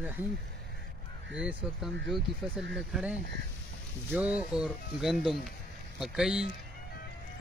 रहीम। ये इस वक्त हम जो की फ़सल में खड़े हैं। जो और गंदम, मकई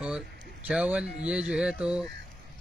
और चावल, ये जो है तो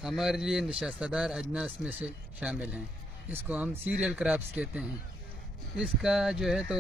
हमारे लिए नशास्तदार अजनास में से शामिल हैं। इसको हम सीरियल क्रॉप्स कहते हैं। इसका जो है तो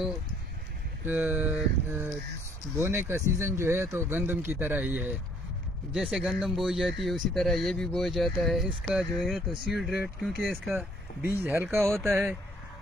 बोने का सीज़न जो है तो गंदम की तरह ही है। जैसे गंदम बोई जाती है, उसी तरह ये भी बोया जाता है। इसका जो है तो सीड रेट, क्योंकि इसका बीज हल्का होता है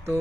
तो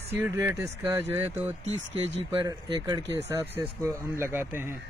सीड रेट इसका जो है तो 30 केजी पर एकड़ के हिसाब से इसको हम लगाते हैं।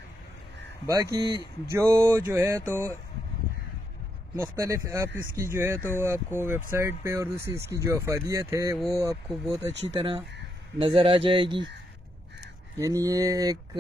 बाकी जो जो है तो मुख्तलिफ़ आप इसकी जो है तो आपको वेबसाइट पे और दूसरी इसकी जो अफादियत है, वो आपको बहुत अच्छी तरह नज़र आ जाएगी। यानी ये एक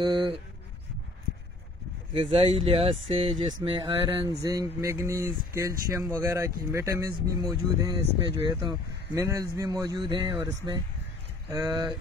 गज़ाई लिहाज से जिसमें आयरन जिंक मैगनीज कैल्शियम वगैरह की विटामिन भी मौजूद हैं, इसमें जो है तो मिनरल्स भी मौजूद हैं और इसमें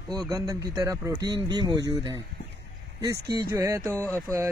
वो गंदम की तरह प्रोटीन भी मौजूद हैं। इसकी जो है तो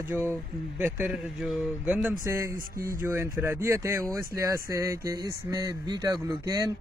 जो बेहतर, जो गंदम से इसकी जो इनफरादियत है, वो इस लिहाज से है कि इसमें बीटा ग्लूकेन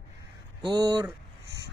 और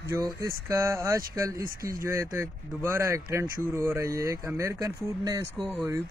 जो इसका आजकल इसकी जो है तो दोबारा एक ट्रेंड शुरू हो रही है। एक अमेरिकन फ़ूड ने इसको और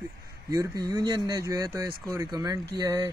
यूरोपीय यूनियन ने जो है तो इसको रिकमेंड किया है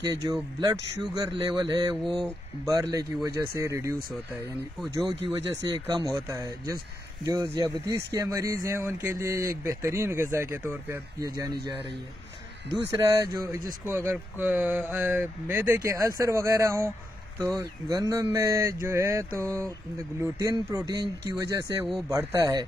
कि जो ब्लड शुगर लेवल है वो बारले की वजह से रिड्यूस होता है, यानी जो की वजह से कम होता है। जिस, जो ज़्याबतीस के मरीज़ हैं, उनके लिए एक बेहतरीन गज़ा के तौर पर ये जानी जा रही है। दूसरा, जो जिसको अगर मैदे के अल्सर वगैरह हों तो गंदम में जो है तो ग्लूटिन प्रोटीन की वजह से वो बढ़ता है।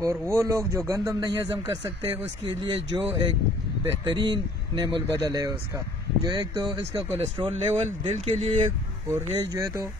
और वो लोग जो गंदम नहीं हजम कर सकते, उसके लिए जो एक बेहतरीन नेमुल बदल है उसका। जो एक तो इसका कोलेस्ट्रॉल लेवल दिल के लिए एक, और एक जो है तो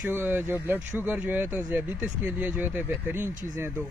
जो ब्लड शुगर जो है तो जैबितिस के लिए जो है तो बेहतरीन चीज़ें दो।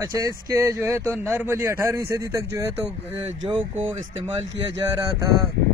अच्छा इसके जो है तो नॉर्मली अठारहवीं सदी तक जो है तो जो को इस्तेमाल किया जा रहा था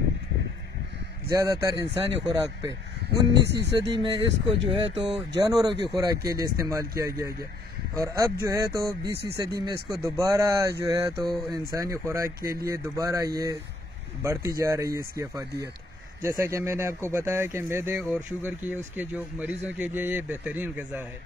ज़्यादातर इंसानी खुराक पे। उन्नीसवीं सदी में इसको जो है तो जानवरों की खुराक के लिए इस्तेमाल किया गया गया। और अब जो है तो बीसवीं सदी में इसको दोबारा जो है तो इंसानी खुराक के लिए दोबारा ये बढ़ती जा रही है इसकी अफादियत। जैसा कि मैंने आपको बताया कि मैदे और शुगर की उसके जो मरीज़ों के लिए ये बेहतरीन गज़ा है।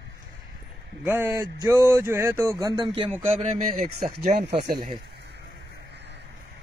जो जो है तो गंदम के मुकाबले में एक सखजान फ़सल है।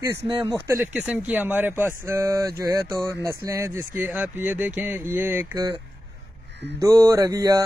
इसमें मुख्तलिफ़ किस्म की हमारे पास जो है तो नस्लें हैं, जिसकी आप ये देखें, ये एक दो रविया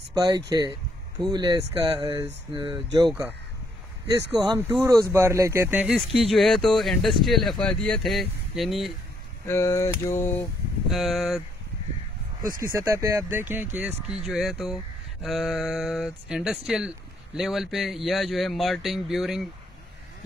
स्पाइक है, फूल है इसका जौ का। इसको हम टू रोज़ बारले कहते हैं। इसकी जो है तो इंडस्ट्रियल अफादियत है, यानी जो उसकी सतह पे आप देखें कि इसकी जो है तो इंडस्ट्रियल लेवल पे या जो है मार्टिंग, ब्यूरिंग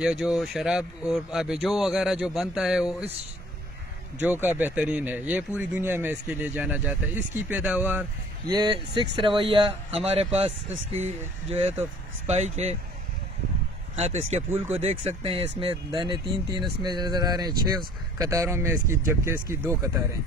या जो शराब और आबेजो वगैरह जो बनता है, वो इस जो का बेहतरीन है। ये पूरी दुनिया में इसके लिए जाना जाता है। इसकी पैदावार, ये सिक्स रवैया हमारे पास इसकी जो है तो स्पाइक है। आप इसके फूल को देख सकते हैं। इसमें दाने तीन तीन उसमें नज़र आ रहे हैं। छः कतारों में इसकी, जबकि इसकी दो कतारें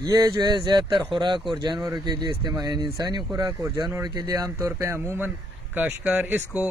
ये जो है ज़्यादातर खुराक और जानवरों के लिए इस्तेमाल, यानी इंसानी खुराक और जानवरों के लिए आमतौर पर अमूमन काश्तकार इसको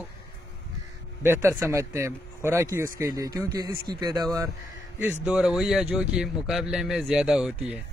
बेहतर समझते हैं खुराकी उसके लिए क्योंकि इसकी पैदावार इस दो रवैया जो कि मुकाबले में ज़्यादा होती है।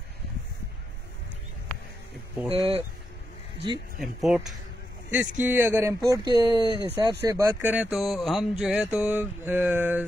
इम्पोर्ट जी? इम्पोर्ट इसकी अगर इम्पोर्ट के हिसाब से बात करें तो हम जो है तो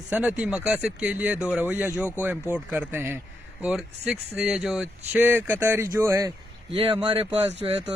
सनती मकासद के लिए दो रवैया जो को इम्पोर्ट करते हैं। और सिक्स ये जो छः कतारी जो है ये हमारे पास जो है तो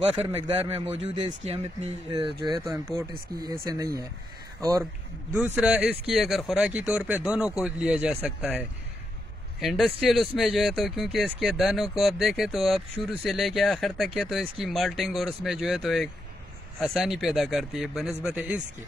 वाफर मकदार में मौजूद है। इसकी हम इतनी जो है तो इम्पोर्ट इसकी ऐसे नहीं है। और दूसरा, इसकी अगर खुराकी तौर पे दोनों को लिया जा सकता है। इंडस्ट्रियल उसमें जो है तो क्योंकि इसके दानों को आप देखें तो आप शुरू से लेके आखिर तक है तो इसकी माल्टिंग और उसमें जो है तो एक आसानी पैदा करती है, बनस्बत इसकी।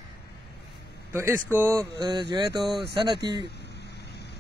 तो इसको जो है तो सनती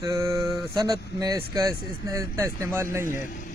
तो सनत में इसका इतना इस्तेमाल नहीं है।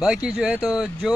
बाकी जो है तो जो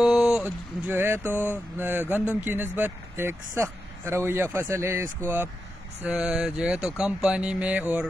जो है तो गंदम की नस्बत एक सख्त रवैया फ़सल है, इसको आप जो है तो कम पानी में और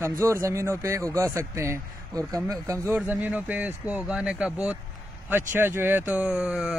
कमज़ोर ज़मीनों पे उगा सकते हैं। और कम, कमज़ोर ज़मीनों पे इसको उगाने का बहुत अच्छा जो है तो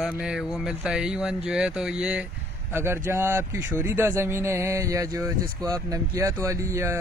हमें वो मिलता है। इवन जो है तो ये, अगर जहाँ आपकी शोरीदा ज़मीनें हैं, या जो जिसको आप नमकियात वाली या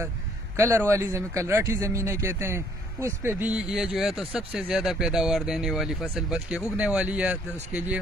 कलर वाली ज़मीन कलराठी ज़मीनें कहते हैं उस पर भी ये जो है तो सबसे ज़्यादा पैदावार देने वाली फ़सल, बल्कि उगने वाली या तो उसके लिए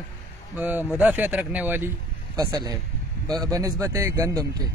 मुदाफियत रखने वाली फ़सल है। बनस्बत गंदम के।